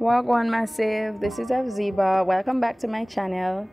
Wagwan Massive, this is Hephzibah. Welcome back to my channel.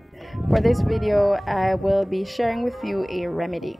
For this video, I will be sharing with you a remedy.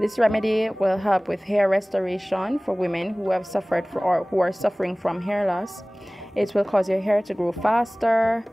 This remedy will help with hair restoration for women who have suffered for, or who are suffering from hair loss. It will cause your hair to grow faster.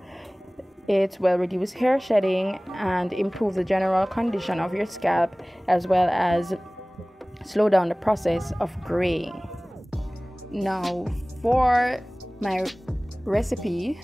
It will reduce hair shedding and improve the general condition of your scalp as well as slow down the process of graying. Now, for my recipe,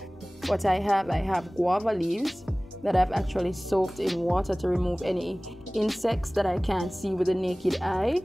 what I have, I have guava leaves that I've actually soaked in water to remove any insects that I can't see with the naked eye.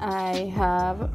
I have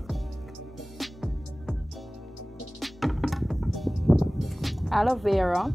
aloe vera.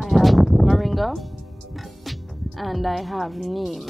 I have moringa and I have neem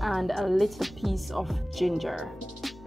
and a little piece of ginger.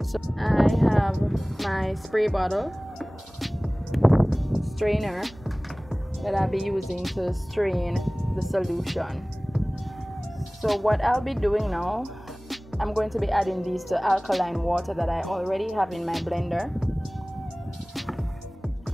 So I have my spray bottle strainer that I'll be using to strain the solution. So what I'll be doing now, I'm going to be adding these to alkaline water that I already have in my blender.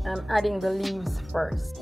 I'm adding the leaves first.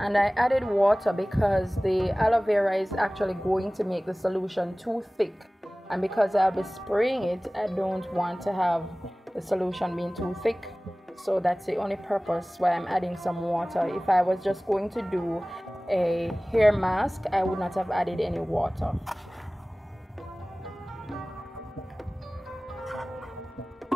And I added water because the aloe vera is actually going to make the solution too thick. And because I'll be spraying it I don't want to have the solution being too thick. So that's the only purpose why I'm adding some water. If I was just going to do a hair mask I would not have added any water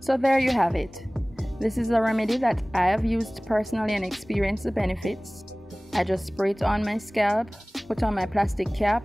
So there you have it. This is a remedy that I have used personally and experienced the benefits. I just spray it on my scalp, put on my plastic cap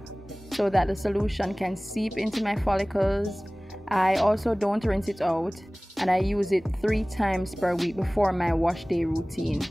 so that the solution can seep into my follicles. I also don't rinse it out and I use it three times per week before my wash day routine.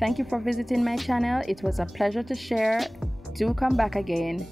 Thank you for visiting my channel. It was a pleasure to share. Do come back again.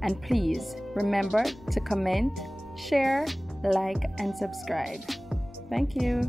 And please remember to comment, share, like, and subscribe. Thank you.